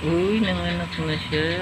Uy, nanganak na siya.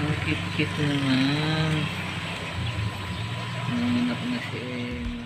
Ang cute-cute naman. Nanganak na si Emma.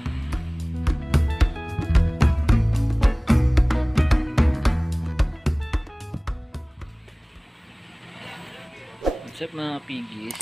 What's up mga piggies?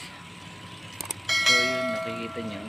So yun, nakikita nyo.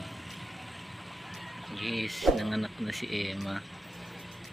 Is, nanganak na si Emma.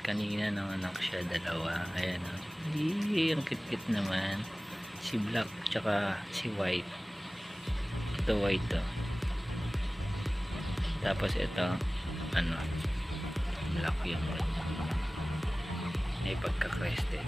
Kanina nanganak siya, dalawa. Ayan o. Ay, ang kit-kit naman. Si Black, tsaka si White. Ito White to. Tapos ito, ano, Black yung White. May pagka-crested.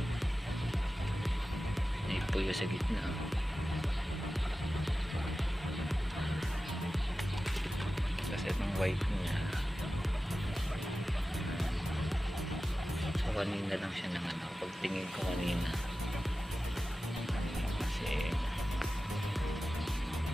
May puyo sa gitna. oh. Kasi itong white niya. Kanina lang siya nang ano. Pagtingin ko kanina. Si Emma.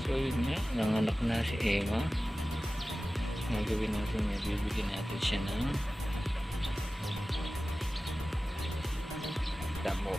So yun nga. Nanganak na si Emma. Ang gagawin natin niya. Bibigyan natin siya ng damo.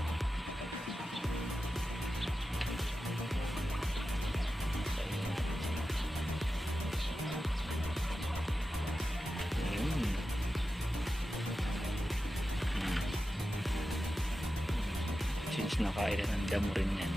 Since nakain na ng damo rin yan.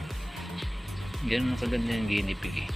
Ganun ang kaganda yung ginipig eh.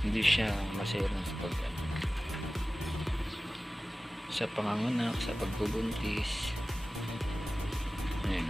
Hindi siya maselan sa pag sa panganganak, sa pagbubuntis. Ayun.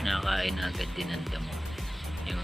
Nakakain na agad din ng damo. Yung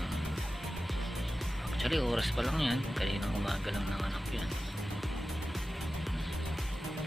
Actually, oras pa lang yan. Kaninang umaga lang ng anak yan.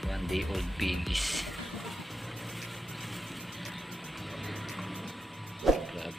One day old piggies.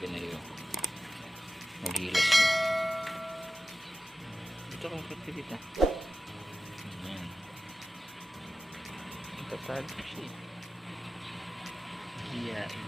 Grabe na yun. Magilas na. Dito kang kati kita. Ayan. Tatalo siya. Iyain.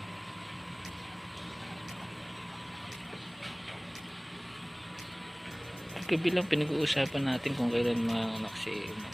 Gabi lang pinag-uusapan natin kung kailan mga anak si Emma.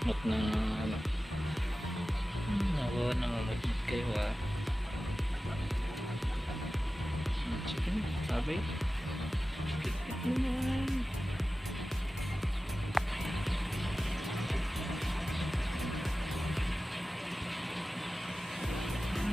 Namumutmut na ano. Ako namumutmut kayo Sige na, sabi. Kit-kit naman.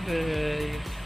Bye.